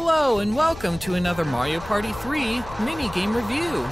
Hello and welcome to another Mario Party 3 minigame review.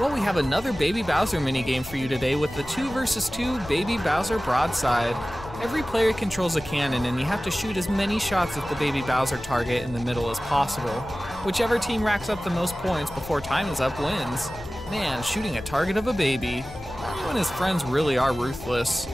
Well, we have another Baby Bowser minigame for you today with the 2 vs 2 Baby Bowser Broadside. Every player controls a cannon and you have to shoot as many shots at the Baby Bowser target in the middle as possible. Whichever team racks up the most points before time is up wins. Man, shooting a target of a baby. Mario and his friends really are ruthless.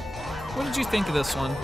What did you think of this one?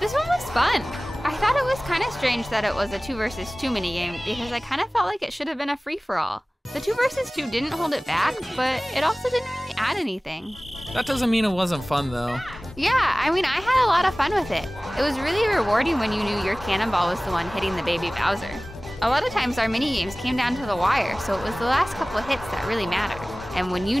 This one was fun. I thought it was kind of strange that it was a 2 versus 2 minigame because I kind of felt like it should have been a free for all. The 2 versus 2 didn't hold it back, but it also didn't really add anything. That doesn't mean it wasn't fun though. Yeah, I mean, I had a lot of fun with it. It was really rewarding when you knew your cannonball was the one hitting the baby Bowser. A lot of times our minigames came down to the wire, so it was the last couple of hits that really mattered. And when you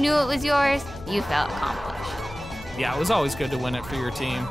knew it was yours, you felt accomplished. Yeah, it was always good to win it for your team.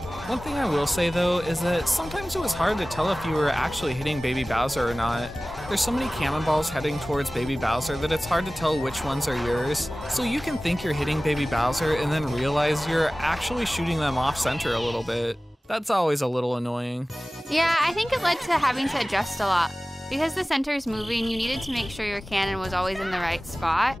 One thing I will say though is that sometimes it was hard to tell if you were actually hitting Baby Bowser or not. There's so many cannonballs heading towards Baby Bowser that it's hard to tell which ones are yours. So you can think you're hitting Baby Bowser and then realize you're actually shooting them off center a little bit. That's always a little annoying. Yeah, I think it led to having to adjust a lot. Because the center is moving, you needed to make sure your cannon was always in the right spot,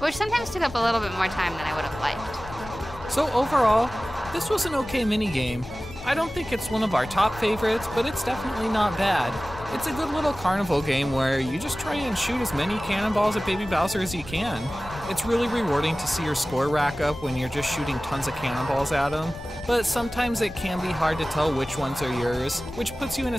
which sometimes took up a little bit more time than I would have liked. So overall, this was an okay minigame. I don't think it's one of our top favorites, but it's definitely not bad. It's a good little carnival game where you just try and shoot as many cannonballs at Baby Bowser as you can. It's really rewarding to see your score rack up when you're just shooting tons of cannonballs at him, but sometimes it can be hard to tell which ones are yours, which puts you in a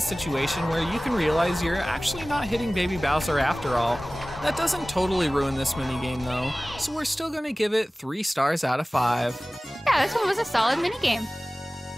situation where you can realize you're actually not hitting Baby Bowser after all. That doesn't totally ruin this minigame though, so we're still gonna give it 3 stars out of 5. Yeah, this one was a solid minigame.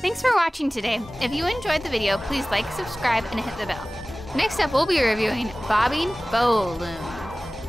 Thanks for watching today. If you enjoyed the video, please like, subscribe, and hit the bell. Next up, we'll be reviewing Bobbing Balloon.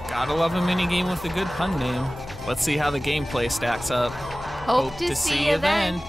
Gotta love a minigame with a good pun name. Let's see how the gameplay stacks up. Hope, to, see, you then.